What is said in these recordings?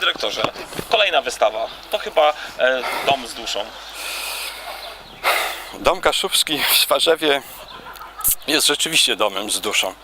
dyrektorze, kolejna wystawa. To chyba e, dom z duszą. Dom Kaszubski w Swarzewie jest rzeczywiście domem z duszą.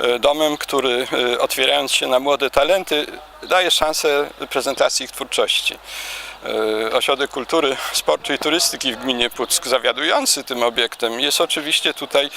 E, Domem, który e, otwierając się na młode talenty, daje szansę prezentacji ich twórczości. E, Ośrodek Kultury, Sportu i Turystyki w gminie Puck, zawiadujący tym obiektem, jest oczywiście tutaj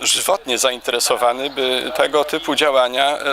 żywotnie zainteresowany, by tego typu działania e,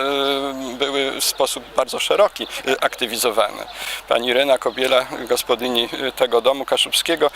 były w sposób bardzo szeroki e, aktywizowane. Pani Rena Kobiela, gospodyni e, tego domu kaszubskiego,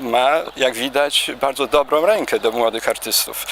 ma, jak widać, bardzo dobrą rękę do młodych artystów.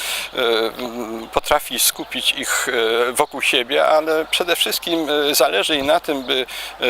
Potrafi skupić ich wokół siebie, ale przede wszystkim zależy jej na tym, by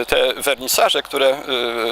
te wernisaże, które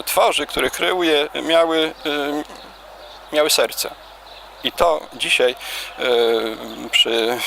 tworzy, które kreuje, miały, miały serce. I to dzisiaj e, przy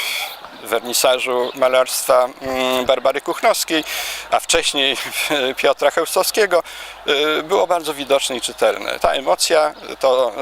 wernisażu malarstwa mm, Barbary Kuchnowskiej, a wcześniej Piotra Chełstowskiego e, było bardzo widoczne i czytelne. Ta emocja, to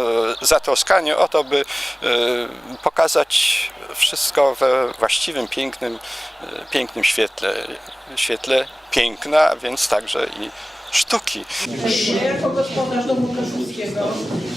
e, zatroskanie o to, by pokazać wszystko we właściwym, pięknym, pięknym świetle. Świetle piękna, więc także i sztuki. Ja jako gospodarz Domu Kaszubskiego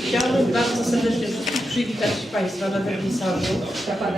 chciałabym bardzo serdecznie wszystkich przywitać Państwa na wernisażu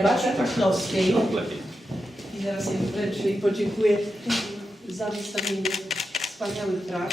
Baczy Pachnowskiej. I zaraz jej wręczę i podziękuję za wystawienie wspaniałych prac.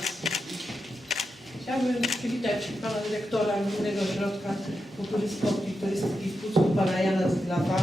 Chciałabym przywitać Pana Dyrektora Gminnego Ośrodka Kultury Sportu i Turystyki w Pucku, Pana Jana Zglawa,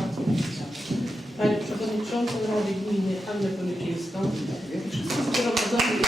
Panią Przewodniczącą Rady Gminy Annę Poniecińską i wszystkich zgromadzonych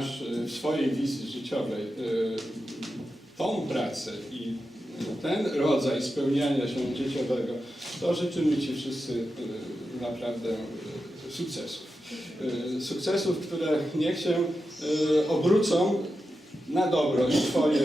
masz y, w swojej wizji życiowej y, tą pracę i ten rodzaj spełniania się życiowego, to życzymy Ci wszyscy y, naprawdę sukcesów. Sukcesów, które niech się obrócą na dobro i Twoje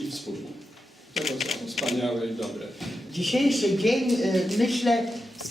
i wspólne. Tego są wspaniałe i dobre. Dzisiejszy dzień, myślę, w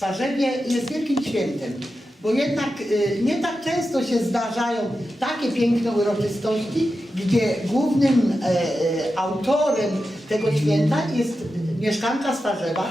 jest wielkim świętem, bo jednak y, nie tak często się zdarzają takie piękne uroczystości, gdzie głównym e, e, autorem tego święta jest mieszkanka Swarzewa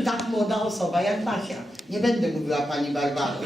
i tak młoda osoba jak Basia. Nie będę mówiła pani Barbaro.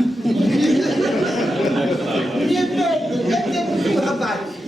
nie będę, będę mówiła Basi.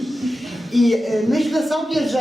I y, myślę sobie, że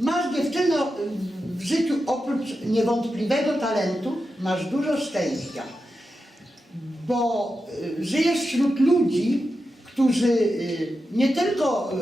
masz dziewczyno w życiu oprócz niewątpliwego talentu, masz dużo szczęścia, bo y, żyjesz wśród ludzi, którzy y, nie tylko,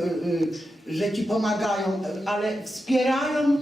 y, że ci pomagają, ale wspierają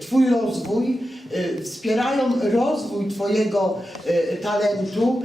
Twój rozwój, wspierają rozwój Twojego talentu,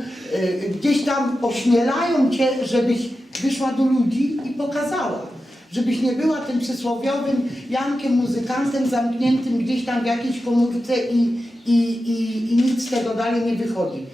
gdzieś tam ośmielają Cię, żebyś wyszła do ludzi i pokazała. Żebyś nie była tym przysłowiowym Jankiem, muzykantem zamkniętym gdzieś tam w jakiejś komórce i, i, i, i nic z tego dalej nie wychodzi.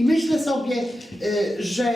I myślę sobie, y, że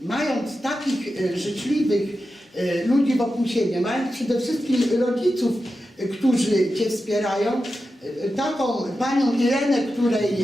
mając takich y, życzliwych y, ludzi wokół siebie, mając przede wszystkim rodziców, którzy Cię wspierają, taką panią Irenę, której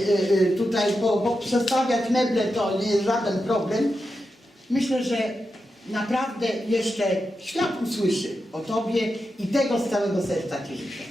tutaj po, po przestawiać meble to nie jest żaden problem, myślę, że naprawdę jeszcze świat usłyszy o Tobie i tego z całego serca Ci życzę.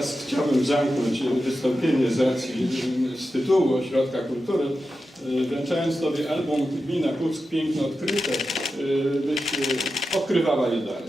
Teraz chciałbym zamknąć wystąpienie z racji z tytułu Ośrodka Kultury, y, wręczając Tobie album Gmina Puck Piękno Odkryte, y, byś y, odkrywała je dalej.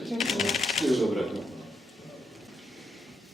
Wszystkiego dobrego.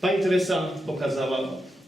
Pani Teresa pokazała,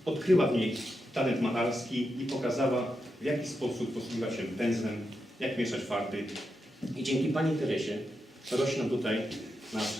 odkryła w niej talent malarski i pokazała, w jaki sposób posługiwać się pędzlem, jak mieszać farby. I dzięki Pani Teresie rośnie tutaj nasz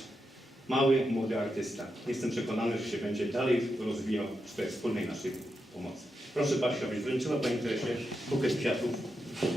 mały, młody artysta. Jestem przekonany, że się będzie dalej rozwijał przy tej wspólnej naszej pomocy. Proszę Basiu, abyś wręczyła Pani Teresie bukiet kwiatów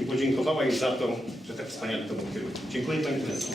i podziękowała jej za to, że tak wspaniale to kieruje. Dziękuję Pani Tereso.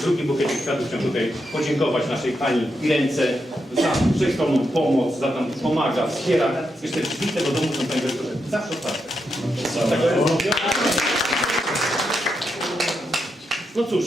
Drugi bukiet kwiatów chciałem tutaj podziękować naszej pani Irence za wszechstronną pomoc, za tam pomaga, wspiera. Jeszcze drzwi tego domu są pani dyrektorze zawsze otwarte. Także- No cóż,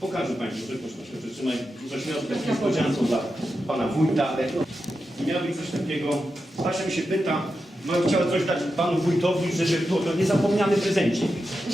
pokażę Państwu, że proszę miał być taką niespodzianką dla Pana Wójta. Miał być coś takiego, Basia mi się pyta, no chciała coś dać Panu Wójtowi, żeby było to niezapomniany prezencik.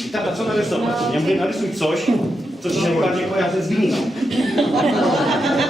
I tata, co narysować? Ja mówię, narysuj coś, co Ci się najbardziej kojarzy z gminą.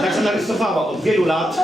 Także narysowała od wielu lat.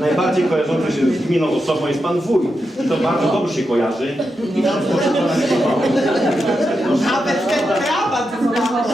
Najbardziej kojarzący się z gminą osobą jest Pan Wójt. I to bardzo dobrze się kojarzy. I to narysowała. Nawet ten krawat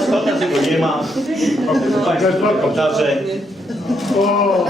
Szkoda, że go nie ma. Państwo pokażę. To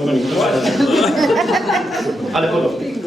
może nie Ale podobnie.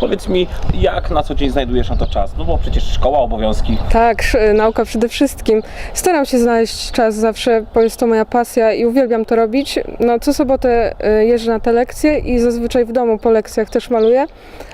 Powiedz mi, jak na co dzień znajdujesz na to czas? No bo przecież szkoła, obowiązki. Tak, sz- nauka przede wszystkim. Staram się znaleźć czas zawsze, bo jest to moja pasja i uwielbiam to robić. No, co sobotę y, jeżdżę na te lekcje i zazwyczaj w domu po lekcjach też maluję.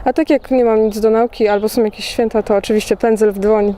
A tak jak nie mam nic do nauki albo są jakieś święta, to oczywiście pędzel w dłoń.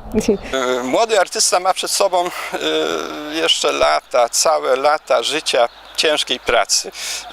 E, Młody artysta ma przed sobą jeszcze lata, całe lata życia ciężkiej pracy. E,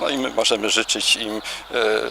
No i my możemy życzyć im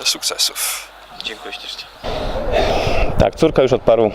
e, sukcesów. Dziękuję ślicznie. Tak, córka już od paru,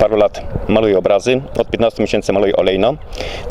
paru lat maluje obrazy. Od 15 miesięcy maluje olejno.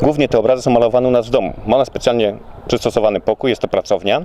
Głównie te obrazy są malowane u nas w domu. Ma ona specjalnie przystosowany pokój, jest to pracownia.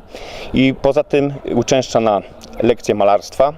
I poza tym uczęszcza na lekcje malarstwa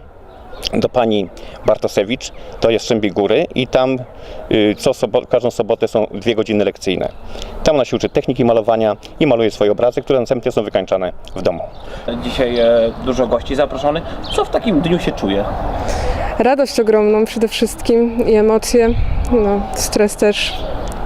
do pani Bartosewicz, to jest Szębi Góry i tam y, co sobo- każdą sobotę są dwie godziny lekcyjne. Tam ona się uczy techniki malowania i maluje swoje obrazy, które następnie są wykańczane w domu. Dzisiaj e, dużo gości zaproszonych. Co w takim dniu się czuje? Radość ogromną przede wszystkim i emocje, no, stres też.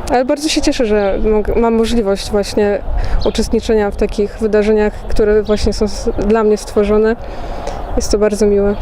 Ale bardzo się cieszę, że mam możliwość właśnie uczestniczenia w takich wydarzeniach, które właśnie są dla mnie stworzone. Jest to bardzo miłe.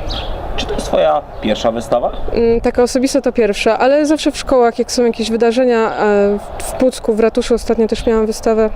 Czy to jest twoja pierwsza wystawa? Mm, Taka osobista to pierwsza, ale zawsze w szkołach, jak są jakieś wydarzenia, e, w Pucku, w ratuszu ostatnio też miałam wystawę.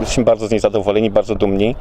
Jesteśmy bardzo z niej zadowoleni, bardzo dumni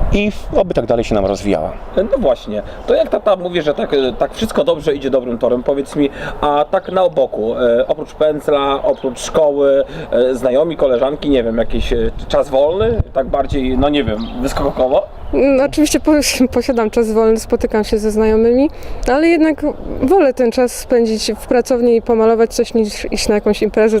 i oby tak dalej się nam rozwijała. No właśnie, to jak tata mówi, że tak, e, tak wszystko dobrze idzie dobrym torem, powiedz mi, a tak na oboku, e, oprócz pędzla, oprócz szkoły, e, znajomi, koleżanki, nie wiem, jakiś czas wolny, tak bardziej, no nie wiem, wyskokowo? No, oczywiście po, posiadam czas wolny, spotykam się ze znajomymi, ale jednak wolę ten czas spędzić w pracowni i pomalować coś niż iść na jakąś imprezę,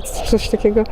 coś takiego.